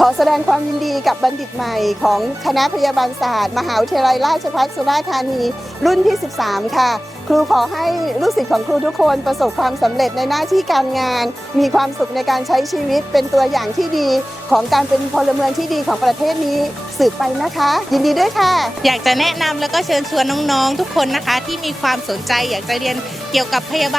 ขอแสดงความยินดีกับบัณฑิตใหม่ของคณะพยาบาลศาสตร์ มหาวิทยาลัยราชภัฏสุราษฎร์ธานีรุ่นที่ 13 ค่ะ ครูขอให้ลูกศิษย์ของครูทุกคนประสบความสำเร็จในหน้าที่การงาน มีความสุขในการใช้ชีวิต เป็นตัวอย่างที่ดีของการเป็นพลเมืองที่ดีของประเทศนี้สืบไปนะคะ ยินดีด้วยค่ะ อยากจะแนะนำแล้วก็เชิญชวนน้องๆ ทุกคนนะคะ ที่มีความสนใจอยากจะเรียนเกี่ยวกับพยาบ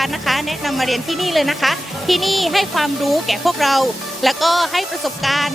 าลนะคะ แนะนำมาเรียนที่นี่เลยนะคะ ที่นี่ให้ความรู้แก่พวกเรา แล้วก็ให้ประสบการณ์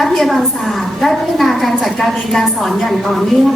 ณะพยาบาลศาสตร์ได้พัฒนาการจัดการเรียนการสอนอย่างต่อเนื่อง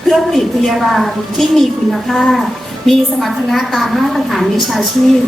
เพื่อผลิตพยาบาลที่มีคุณภาพ มีสมรรถนะตามมาตรฐานวิชาชีพ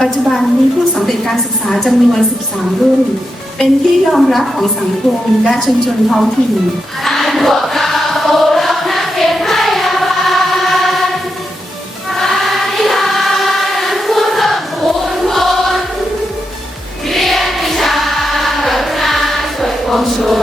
ปัจจุบันมีผู้สำเร็จการศึกษาจำนวน 13 รุ่น เป็นที่ยอมรับของสังคมและชุมชนท้องถิ่น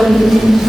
สวั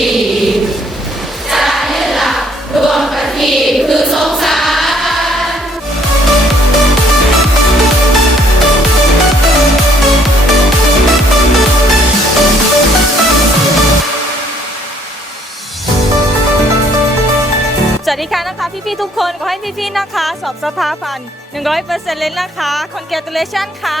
พี่ๆทุกคนขอให้พี่ๆนะคะ สอบสภาผ่าน100%เลยนะคะ congratulation ค่ะ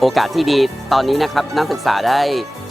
โอกาสที่ดีตอนนี้นะครับนักศึกษาได้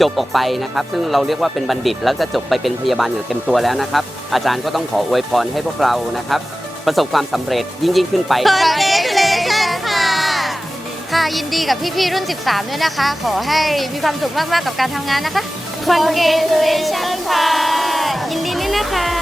จบออกไปนะครับ ซึ่งเราเรียกว่าเป็นบัณฑิต แล้วจะจบไปเป็นพยาบาลอย่างเต็มตัวแล้วนะครับ อาจารย์ก็ต้องขออวยพรให้พวกเรานะครับ ประสบความสำเร็จยิ่งยิ่งขึ้นไป congratulation ค่ะ ค่ะยินดีกับพี่ๆรุ่น 13 ด้วยนะคะ ขอให้มีความสุขมากๆกับการทำงานนะคะ Congratulation ค่ะ ยินดีด้วยนะคะ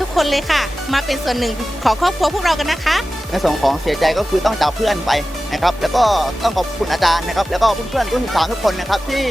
ทุกคนเลยค่ะ มาเป็นส่วนหนึ่งของครอบครัวพวกเรากันนะคะ ในส่วนของเสียใจก็คือต้องจากเพื่อนไปนะครับ แล้วก็ต้องขอบคุณอาจารย์นะครับ แล้วก็เพื่อนๆรุ่น13ทุกคนนะครับที่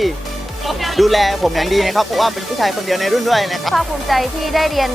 ดูแลผมอย่างดีนะครับเพราะว่าเป็นผู้ชายคนเดียวในรุ่นด้วยนะครับภาคภูมิใจที่ได้เรียน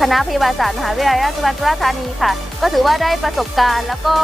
คณะพยาบาลศาสตร์มหาวิทยาลัยราชภัฏสุราษฎร์ธานีค่ะ ก็ถือว่าได้ประสบการณ์ แล้วก็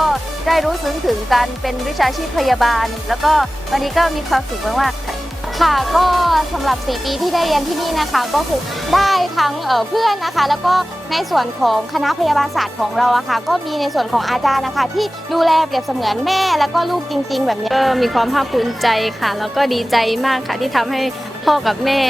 ได้รู้ซึ้งถึงการเป็นวิชาชีพพยาบาล แล้วก็วันนี้ก็มีความสุขมากๆค่ะ ค่ะก็สำหรับ 4 ปีที่ได้เรียนที่นี่นะคะ ก็คือได้ทั้งเอ่อเพื่อนนะคะ แล้วก็ในส่วนของคณะพยาบาลศาสตร์ของเราอะค่ะ ก็มีในส่วนของอาจารย์นะคะ ที่ดูแลเปรียบเสมือนแม่แล้วก็ลูกจริง ๆ แบบนี้ก็มีความภาคภูมิใจค่ะ แล้วก็ดีใจมากค่ะที่ทำให้พ่อกับแม่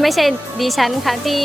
ไม่ใช่ดิฉันค่ะที่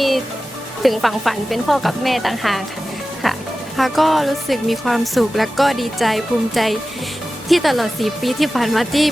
ถึงฝั่งฝันเป็นพ่อกับแม่ต่างหากค่ะค่ะค่ะก็รู้สึกมีความสุขและก็ดีใจภูมิใจที่ตลอด 4 ปีที่ผ่านมาที่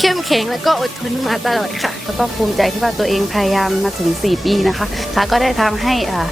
เข้มแข็งและก็อดทนมาตลอดค่ะ แล้วก็ภูมิใจที่ว่าตัวเองพยายามมาถึง 4 ปีนะคะค่ะก็ได้ทำให้อ่า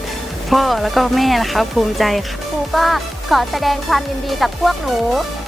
พ่อแล้วก็แม่นะคะภูมิใจค่ะครูก็ขอแสดงความยินดีกับพวกหนู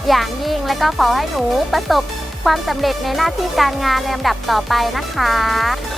อย่างยิ่งและก็ขอให้หนูประสบความสำเร็จในหน้าที่การงานในลำดับต่อไปนะคะ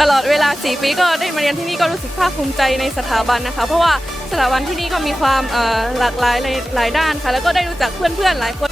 ตลอดเวลา 4 ปีก็ได้มาเรียนที่นี่ก็รู้สึกภาคภูมิใจในสถาบันนะคะ เพราะว่าสถาบันที่นี่ก็มีความเอ่อหลากหลายหลายหลายด้านค่ะ แล้วก็ได้รู้จักเพื่อนๆหลายคน